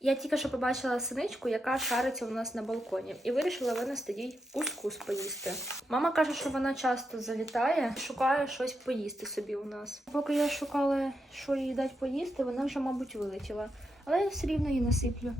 Я тільки що побачила синичку, яка шариться у нас на балконі, і вирішила винести їй кускус поїсти. Мама каже, що вона часто залітає, шукає щось поїсти собі у нас. Поки я шукала, що їй дати поїсти, вона вже, мабуть, вилетіла. Але я все рівно її насиплю.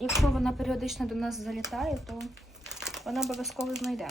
Якщо вона періодично до нас залітає, то вона обов'язково знайде.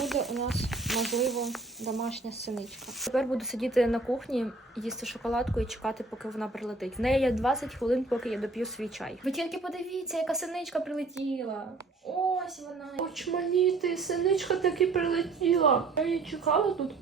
Буде у нас, можливо, домашня синичка. Тепер буду сидіти на кухні, їсти шоколадку і чекати, поки вона прилетить. В неї є 20 хвилин, поки я доп'ю свій чай. Ви тільки подивіться, яка синичка прилетіла. Ось вона. Очманіти, синичка таки прилетіла. Я її чекала тут,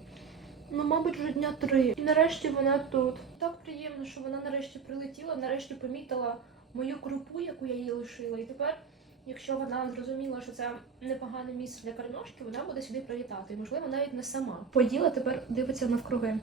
ну, мабуть, вже дня три. І нарешті вона тут. Так приємно, що вона нарешті прилетіла, нарешті помітила мою крупу, яку я їй лишила. І тепер, якщо вона зрозуміла, що це непогане місце для кармошки, вона буде сюди прилітати. Можливо, навіть не сама. Поділа тепер дивиться навкруги,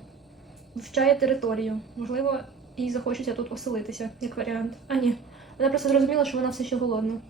вивчає територію. Можливо, їй захочеться тут оселитися, як варіант. А ні, вона просто зрозуміла, що вона все ще голодна.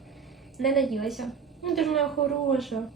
Не наділася. Ну ти ж моя хороша.